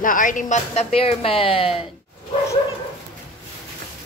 La Arnimat the Bearman.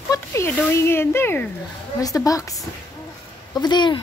What are you doing in there? Where's the box? Over there.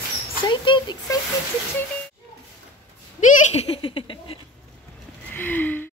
Excited, excited, excited.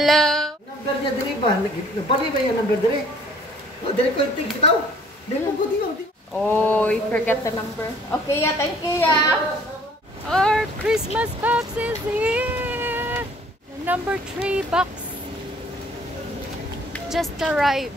Hello. Number niya diri ba? Nabali ba yung number diri? O, diri ko tig bitaw. Diri mo tingog. Oh, you forgot the number. Okay, yeah, thank you, yeah. Our Christmas box is here. The number three box just arrived.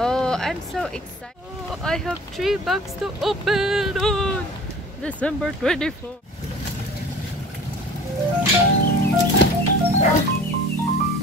Oh, I'm so excited. Oh, I have three box to open on December 24.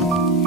I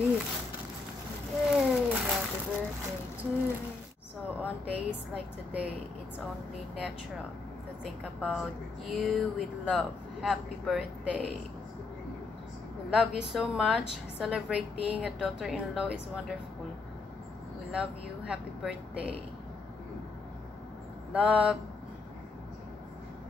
Yay! Happy birthday to me. So on days like today, it's only natural to think about you with love. Happy birthday. We love you so much. Celebrating a daughter-in-law is wonderful. We love you. Happy birthday. Love,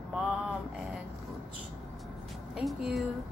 mom and Pooch. Thank you.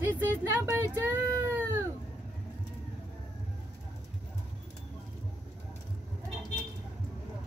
This is number two.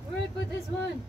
Where I put this one?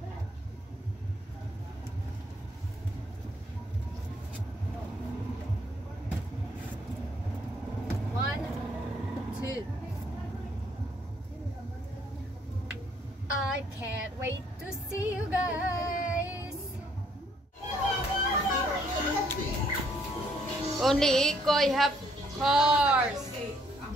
Only Ikoy have cars.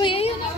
Uy, ayun. Hello!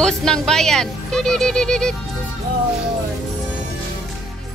Bus ng bayan. We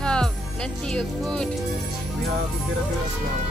have plenty of food. We have temperature as well.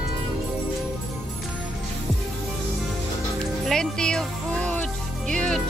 Plenty of food, dude.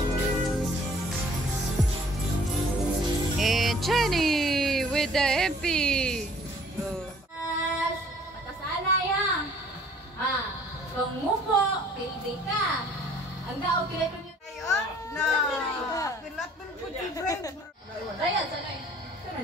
And Jenny with the MP. Oh. Patasala yan. Ah, kung mupo, pildi ka. Ang gao kila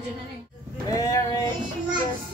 Na rin. Merry Christmas!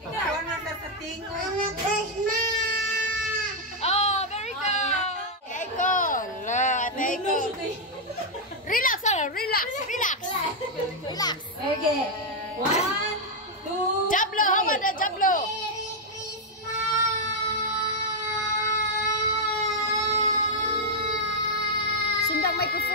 Ikaw na sa sa tingon. Oh, very good. Ate La, Ate Relax, relax, relax. Relax. Okay. One, two, Jablo, how about the Jablo? Sundang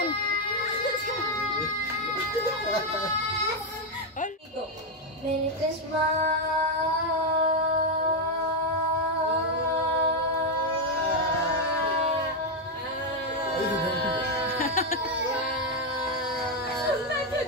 microphone. Merry Christmas.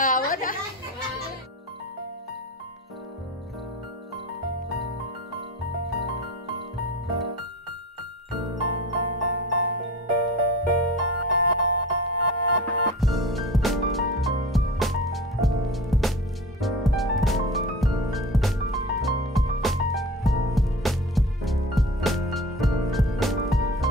Ah, wala.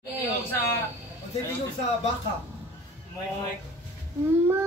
Yung sa... Yung sa baka. Mike, Mike. Ma!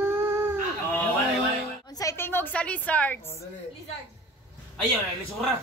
Ah, oh, wala, wala. Tingog sa lizards? Lizard. Ayaw na, lisura.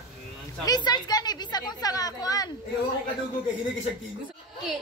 Lizards mm, gani, bisa kung sa nga kuan. Ayaw ako kadugo kay hindi kasi tingog. Tiki.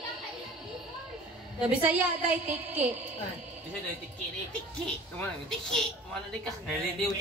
Bisaya, day tiki. Bisaya, day tiki, day tiki. Tumana, tiki. Tumana, day ka.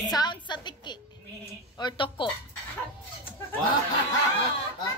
Sound sa tiki. Or toko. Wow!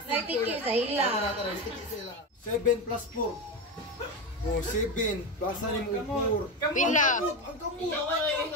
Tiki sa ila. Tiki sa ila. 7 plus 4. Oh, 7. Basa ni mo 4. Pila. Ang kamot.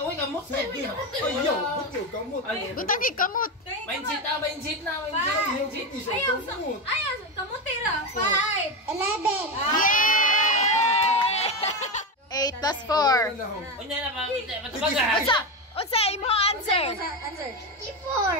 Away kamot. 7. Ayaw, ba't yung kamot? Butang kamot. Mindset na, mindset na, mindset. Ayaw, siya kamot? Ayan, kamutira. Five. Yay! 8 plus 4. Ano? Unya na pa, matabaga. Unsa? Unsa imo answer? Answer. Woo!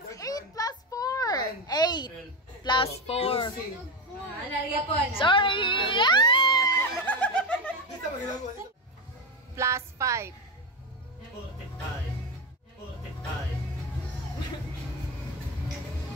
It's 8 plus 4. 8 plus 4. Sorry! Plus 5. 45. 45.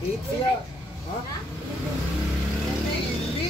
8 siya. Ha? Hindi.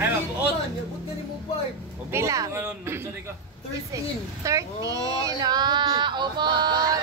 Ay, mabuot. Nabot mo 5. Pila? 13. 13. Ah, obol.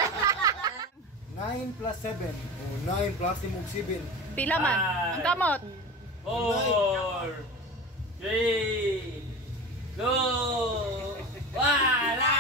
9 plus 7. 9 plus 7. Pila man. Ang kamot four, three, go! Wala!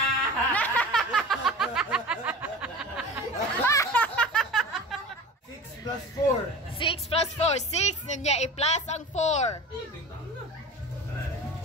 Six plus four. Six plus four. Six nun niya i-plus ang four.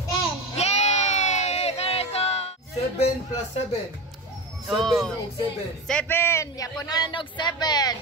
Ten. Yay! Very good! Seven plus seven. Seven oh. og seven. Seven. Yapunan og seven.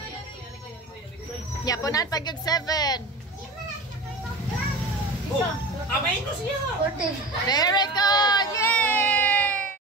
Yapunan pag og seven. Ayo, pak, There it goes! Yay!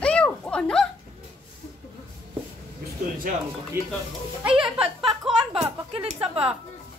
Ayaw! Kung ano? Gusto rin siya makakita.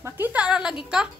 Makita lagi kah?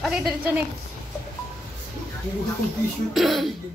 Aray, dari sini.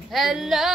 Hello!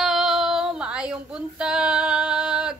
Maayong buntag!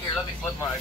Here, let me flip mine.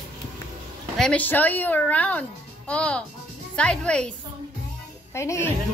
Let me show you around. Oh, sideways. Eh.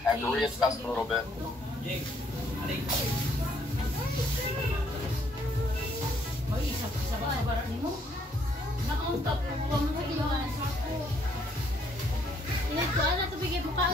Have to readjust a little bit.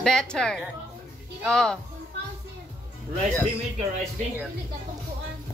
Better. Oh, Rice bean, mate ka, rice bean.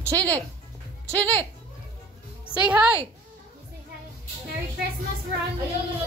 Chinik. Chinik. Say hi. Merry Christmas, Ronnie. Hello.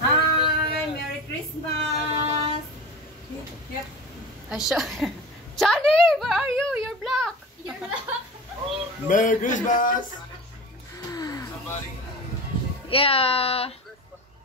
Hi, Merry Christmas. I show. Johnny, where are you? Merry Christmas! Yeah.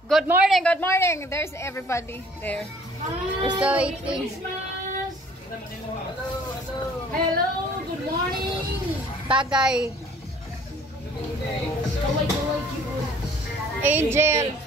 Good morning. Good morning. There's everybody there. We're still eating. Christmas. Hello. Hello, Good morning. Tagay. Kaway, kaway. Angel.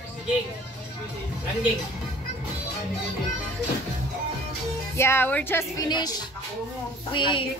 Yeah, we're just finished. We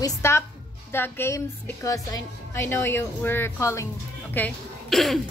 we stopped the games because I I know you were calling. Okay.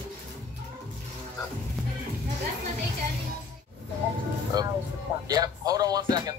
Oh. Yep, hold on one second.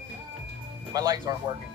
My lights aren't working.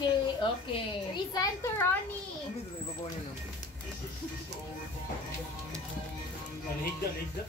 Okay, okay. Present to Ronnie. Higda, higda.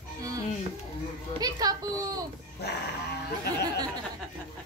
Peekaboo.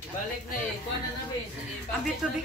Balik na eh. Kuha na namin. Ambit to be.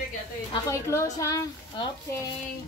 Ako i-close ha. Okay.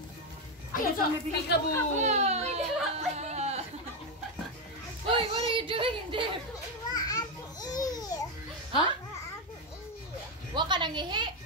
Ay, ito, peekaboo. Boy, what are you doing in there? Ha? nangihi.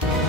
Thank you.